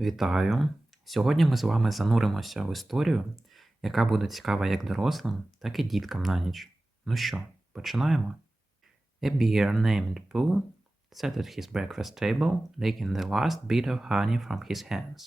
Вітаю! Сьогодні ми з вами зануримося в історію, яка буде цікава як дорослим, так і діткам на ніч. Ну що, починаємо? A bear named Pooh sat at his breakfast table, licking the last bit of honey from his hands.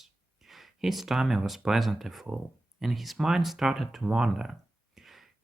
His tummy was pleasantly full, and his mind started to wander.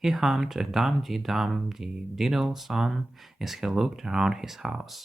He hummed a dum-dee-dum-dee-diddle song as he looked around his house.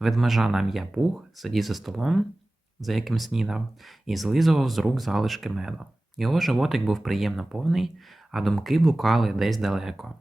Ведмежа на ім'я Пух сидів за столом, за яким снідав, і злизував з рук залишки меду. Його животик був приємно повний, а думки блукали десь далеко.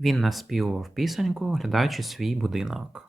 Він наспівував пісеньку, оглядаючи свій будинок.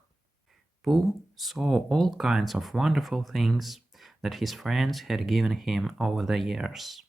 Pooh saw all kinds of wonderful things that his friends had given him over the years.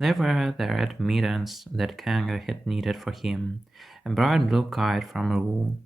There were the red mittens that Kanga had knitted for him, a bright blue kite from Roo,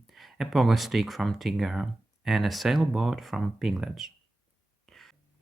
a pogo stick from Tigger, and a sailboat from Piglet.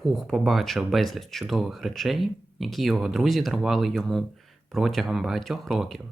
Пух побачив безліч чудових речей, які його друзі дарували йому протягом багатьох років.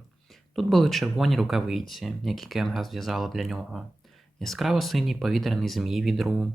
Тут були червоні рукавиці, які Кенга зв'язала для нього, яскраво синій повітряний змій від ру,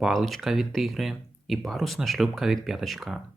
паличка від тигри і парусна шлюпка від п'яточка.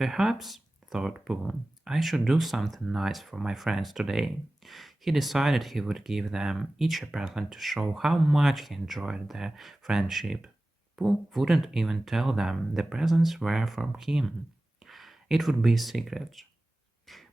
Perhaps, thought Pooh, I should do something nice for my friends today. He decided he would give them each a present to show how much he enjoyed their friendship. Pooh wouldn't even tell them the presents were from him. It would be secret.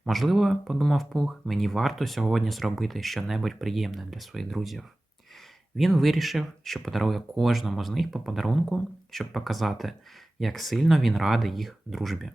Можливо, подумав Пух, мені варто сьогодні зробити щонебудь приємне для своїх друзів. Він вирішив, що подарує кожному з них по подарунку, щоб показати, як сильно він радий їх дружбі.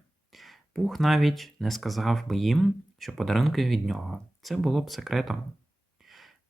Пух навіть не сказав би їм, що подарунки від нього. Це було б секретом.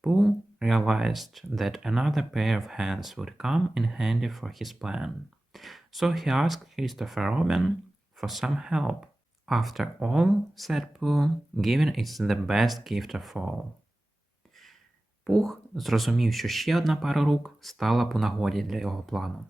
Pooh realized that another pair of hands would come in handy for his plan. So he asked Christopher Robin for some help. After all, said Pooh, giving is the best gift of all. Пух зрозумів, що ще одна пара рук стала по нагоді для його плану.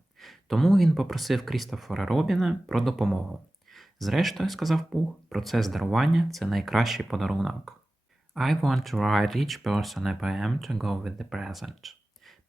Тому він попросив Крістофера Робіна про допомогу. Зрештою, сказав Пух, процес дарування це найкращий подарунок. I want to write each person a poem to go with the present,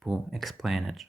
Pooh explained.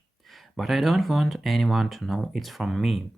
But I don't want anyone to know it's from me.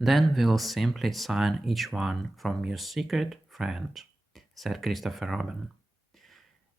Then we'll simply sign each one from your secret friend, said Christopher Robin.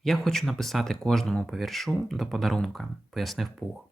Я хочу написати кожному по віршу до подарунка, пояснив Пух.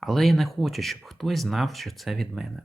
Але я не хочу, щоб хтось знав, що це від мене.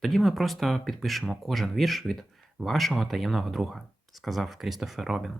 Тоді ми просто підпишемо кожен вірш від вашого таємного друга, сказав Крістофер Робін.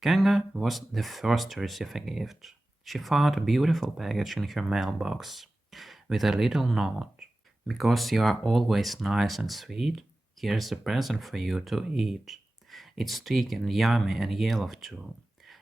Kanga was the first to receive a gift. She found a beautiful package in her mailbox with a little note. Because you are always nice and sweet, here's a present for you to eat. It's thick and yummy and yellow too.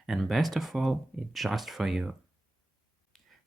And best of all, it's just for you.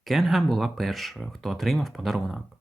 Кенга була першою, хто отримав подарунок.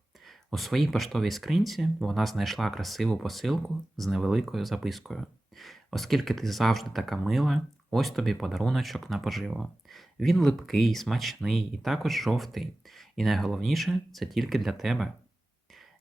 У своїй поштовій скринці вона знайшла красиву посилку з невеликою запискою. Оскільки ти завжди така мила, ось тобі подаруночок на поживо. Він липкий, смачний і також жовтий. І найголовніше це тільки для тебе.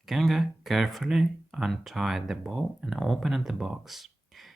Kenga carefully untied the bow and opened the box.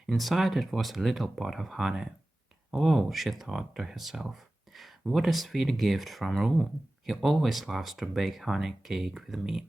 Inside it was a little pot of honey. Oh, she thought to herself, what a sweet gift from Roo. He always loves to bake honey cake with me.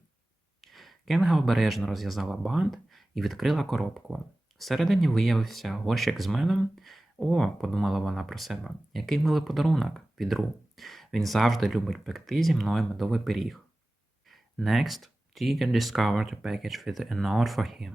Кенга обережно розв'язала бант і відкрила коробку. Всередині виявився горщик з медом. О, подумала вона про себе, який милий подарунок від Ру. Він завжди любить пекти зі мною медовий пиріг. Next, Tigger discovered a package with a note for him.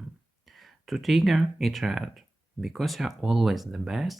To Tigger it read, Because you're always the best,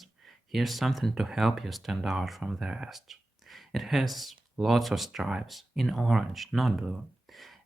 here's something to help you stand out from the rest. It has lots of stripes, in orange, not blue.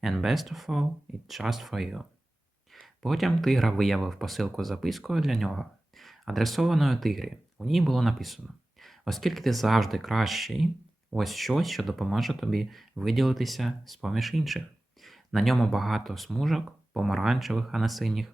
And best of all, it's just for you. Потім тигра виявив посилку з запискою для нього, адресованою тигрі. У ній було написано: Оскільки ти завжди кращий, ось щось, що допоможе тобі виділитися з поміж інших. На ньому багато смужок, помаранчевих, а не синіх,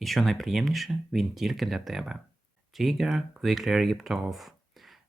і що найприємніше, він тільки для тебе. Tiger quickly ripped off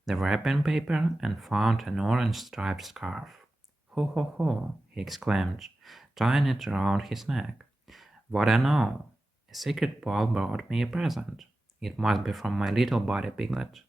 the wrapping paper and found an orange striped scarf. Ho ho ho, he exclaimed, tying it around his neck. What I know! A secret Paul brought me a present. It must be from my little buddy Piglet.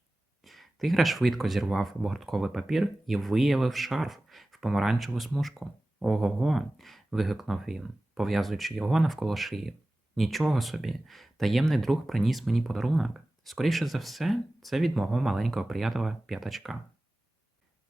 Тигра швидко зірвав обгортковий папір і виявив шарф в помаранчеву смужку. Ого-го. вигукнув він, пов'язуючи його навколо шиї. Нічого собі, таємний друг приніс мені подарунок. Скоріше за все, це від мого маленького приятеля п'ятачка.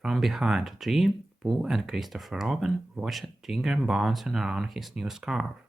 From behind tree, Pooh and Christopher Robin watched Tigger bouncing around his new scarf.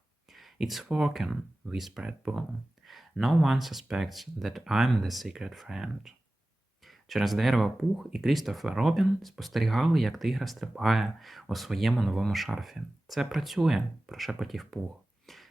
It's working, whispered Pooh. No one suspects that I'm the secret friend. Через дерево Пух і Крістофер Робін спостерігали, як тигра стрибає у своєму новому шарфі. Це працює, прошепотів Пух.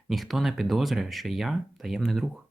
Ніхто не підозрює, що я таємний друг.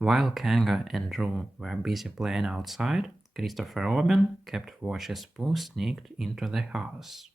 While Kanga and Drew were busy playing outside, Christopher Robin kept watch as Pooh sneaked into the house.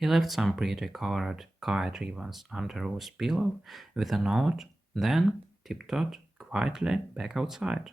He left some pretty colored kite ribbons under Ruth's pillow with a note, then tiptoed quietly back outside.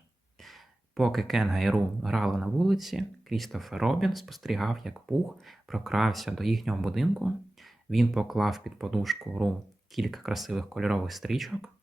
Поки Кенга і Ру грали на вулиці, Крістофер Робін спостерігав, як Пух прокрався до їхнього будинку. Він поклав під подушку Ру кілька красивих кольорових стрічок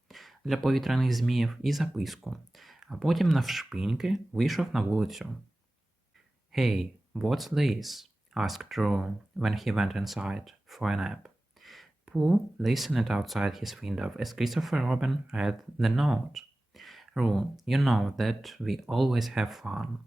для повітряних зміїв і записку, а потім навшпиньки вийшов на вулицю. Hey, what's this? asked Drew when he went inside for a nap. Pooh listened outside his window as Christopher Robin read the note. Rule, you know that we always have fun,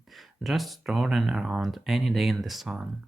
just strolling around any day in the sun.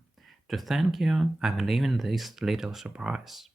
To thank you, I'm leaving this little surprise.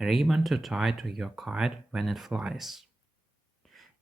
A ribbon to tie to your kite when it flies.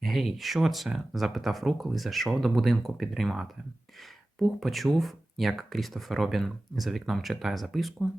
Гей, що це? запитав Ру, коли зайшов до будинку підрімати. Пух почув, як Крістофер Робін за вікном читає записку.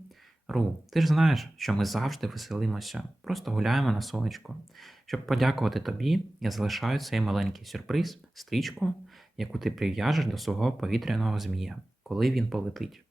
Ру, ти ж знаєш, що ми завжди веселимося, просто гуляємо на сонечку. Щоб подякувати тобі, я залишаю цей маленький сюрприз, стрічку, яку ти прив'яжеш до свого повітряного змія, коли він полетить.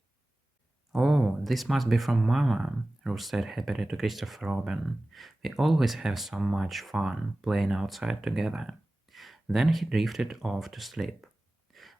Oh, this must be from Mama, Ruth said happily to Christopher Robin. We always have so much fun playing outside together. Then he drifted off to sleep.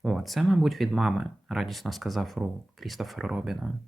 О, це, мабуть, від мами, радісно сказав Ру Крістоферу Робіну.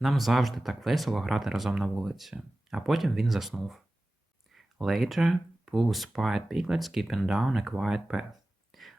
Нам завжди так весело грати разом на вулиці. А потім він заснув. Later, Pooh spied Piglet skipping down a quiet path.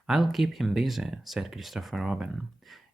I'll keep him busy, said Christopher Robin.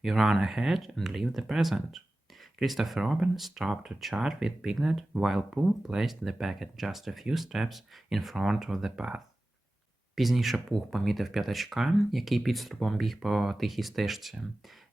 You run ahead and leave the present. Christopher Robin stopped to chat with Piglet while Pooh placed the packet just a few steps in front of the path. Пізніше Пух помітив п'ятачка, який підступом біг по тихій стежці.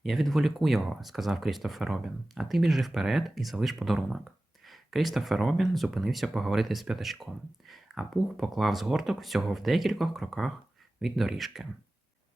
Я відволіку його, сказав Крістофер Робін, а ти біжи вперед і залиш подарунок. Крістофер Робін зупинився поговорити з п'ятачком, а Пух поклав згорток всього в декількох кроках від доріжки.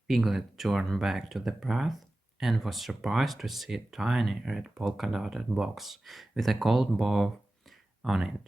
Piglet turned back to the path and was surprised to see a tiny red polka-dotted box with a gold bow on it.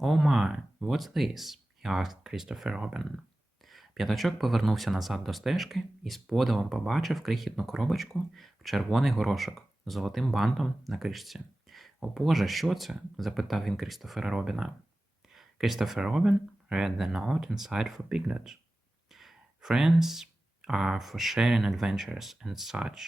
Oh my, what's this? he asked Christopher Robin. П'ятачок повернувся назад до стежки і з подивом побачив крихітну коробочку в червоний горошок з золотим бантом на кришці. О Боже, що це? запитав він Крістофера Робіна. Крістофер Робін read the note inside for Piglet. Friends are for sharing adventures and such.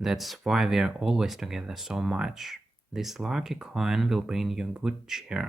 That's why we're always together so much. This lucky coin will bring you good cheer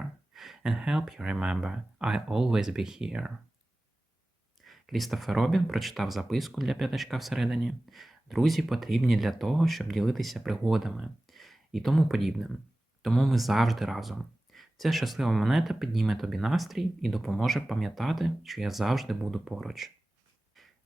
and help you remember I always be here. Крістофер Робін прочитав записку для п'ятачка всередині. Друзі потрібні для того, щоб ділитися пригодами і тому подібним. Тому ми завжди разом. Ця щаслива монета підніме тобі настрій і допоможе пам'ятати, що я завжди буду поруч.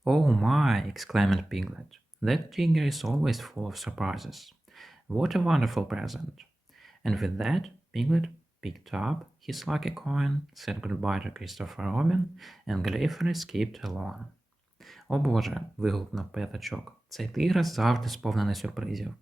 Oh my! exclaimed Piglet. That tiger is always full of surprises. What a wonderful present! And with that, Piglet picked up his lucky coin, said goodbye to Christopher Robin, and gleefully skipped along. О Боже. вигукнув п'ятачок. Цей тигрес завжди сповнений сюрпризів.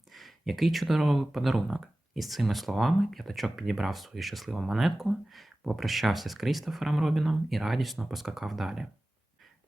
Який чудовий подарунок. І з цими словами п'ятачок підібрав свою щасливу монетку, попрощався з Крістофером Робіном і радісно поскакав далі.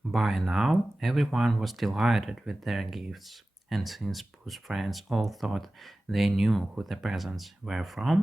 By now, everyone was delighted with their gifts, and since Pooh's friends all thought they knew who the presents were from,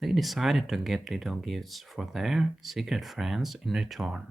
they decided to get little gifts for their secret friends in return.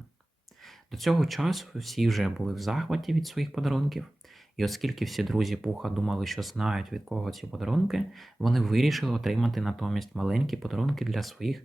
До цього часу всі вже були в захваті від своїх подарунків, і оскільки всі друзі Пуха думали, що знають від кого ці подарунки, вони вирішили отримати натомість маленькі подарунки для своїх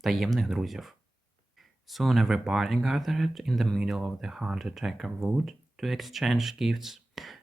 таємних друзів. Soon everybody gathered in the middle of the haunted Tracker Wood to exchange gifts,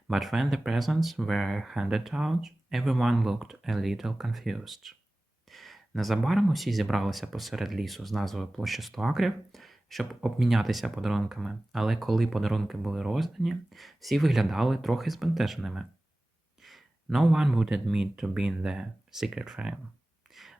but when the presents were handed out, everyone looked a little confused. Незабаром усі зібралися посеред лісу з назвою площа 100 акрів, щоб обмінятися подарунками, але коли подарунки були роздані, всі виглядали трохи збентеженими. No one would admit to being the secret frame.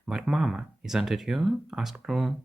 But Mama, isn't it you? asked Roo.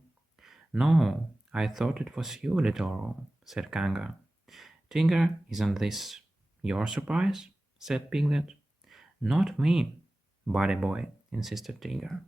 No, I thought it was you, little Roo, said Kanga. Tinker, isn't this your surprise? said Piglet. Not me, buddy boy, insisted Tinker.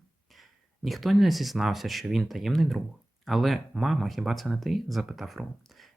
Ніхто не зізнався, що він таємний друг. Але, мамо, хіба це не ти? запитав Ру.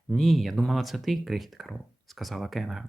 Ні, я думала, це ти, крихітка Ру, сказала Кенга.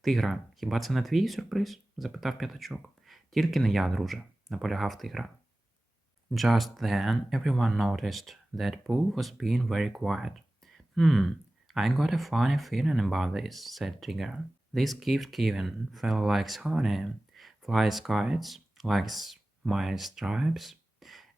Тигра, хіба це не твій сюрприз? запитав п'ятачок. Тільки не я, друже, наполягав тигра. Just then everyone noticed that Pooh was being very quiet. Hmm, I got a funny feeling about this, said Tigger. This gift given felt like honey, flies kites, like my stripes,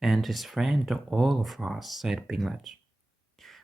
and is friend to all of us, said Piglet.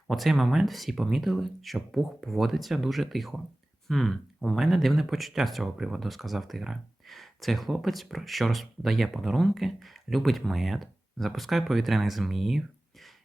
У цей момент всі помітили, що пух поводиться дуже тихо. Хм, у мене дивне почуття з цього приводу, сказав тигра. Цей хлопець, що роздає подарунки, любить мед, запускає повітряних зміїв.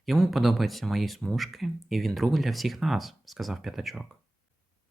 Йому подобаються мої смужки, і він друг для всіх нас, сказав п'ятачок.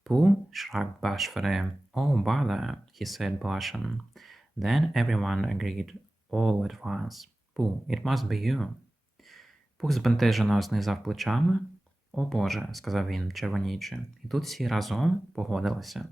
Пу shrugged bashfully. Oh, bother, he said, blushing. Then everyone agreed all at once. Пу, it must be you. Пух збентежено знизав плечами. О Боже, сказав він, червоніючи. І тут всі разом погодилися.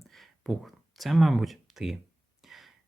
Пух, це, мабуть, ти.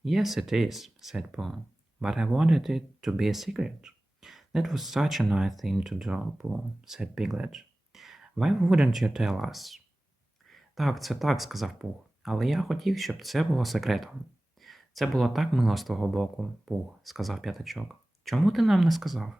Yes, it is, said Pooh. But I wanted it to be a secret. That was such a nice thing to do, Pooh, said Piglet. Why wouldn't you tell us? Так, це так, сказав Пух. Але я хотів, щоб це було секретом. Це було так мило з твого боку, Пух, сказав п'ятачок. Чому ти нам не сказав?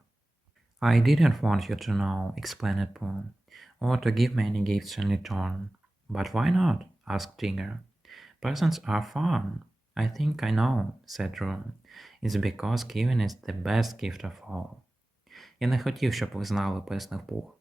I didn't want you to know, explained Pooh, or to give me any gifts in return. But why not? asked Tigger. Presents are fun. I think I know, said Drew. It's because giving is the best gift of all. Я не хотів, щоб ви знали, пояснив Пух.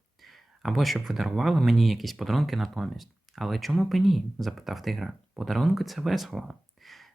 Або щоб ви дарували мені якісь подарунки натомість. Але чому б ні? запитав тигра. Подарунки це весело.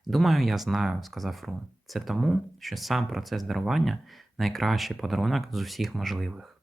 Думаю, я знаю, сказав Фрун. Це тому, що сам процес дарування найкращий подарунок з усіх можливих.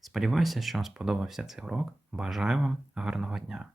Сподіваюся, що вам сподобався цей урок. Бажаю вам гарного дня!